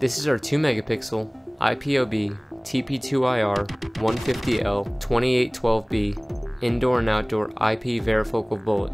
This is our 2 megapixel IPOB TP2IR 150L 2812B indoor and outdoor IP varifocal bullet.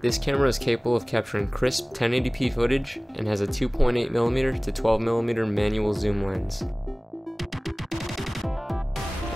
This camera is capable of capturing crisp 1080p footage and has a 2.8mm to 12mm manual zoom lens.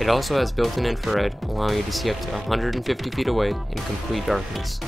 It also has built-in infrared, allowing you to see up to 150 feet away in complete darkness.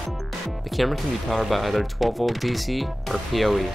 The camera can be powered by either 12 volt DC or PoE.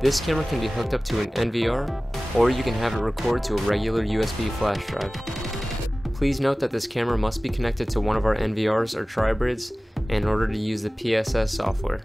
This camera can be hooked up to an NVR, or you can have it record to a regular USB flash drive. Please note that this camera must be connected to one of our NVRs or tribrids in order to use the PSS software.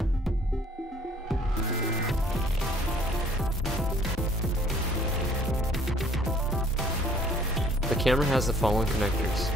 The camera has the following connectors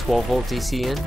12 volt DC in,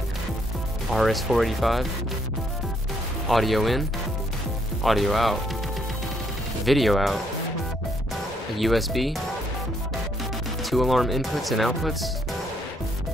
RS485, audio in, audio out, video out, a USB, two alarm inputs and outputs,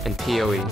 and PoE.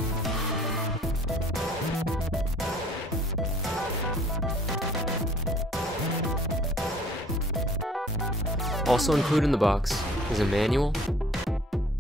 Also included in the box is a manual,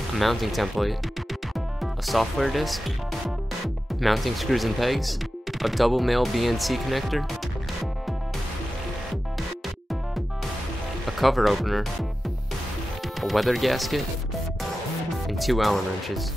a mounting template, a software disk, mounting screws and pegs, a double male BNC connector, a cover opener, a weather gasket, and two Allen wrenches.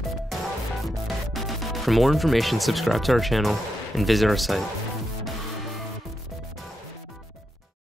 For more information, subscribe to our channel and visit our site.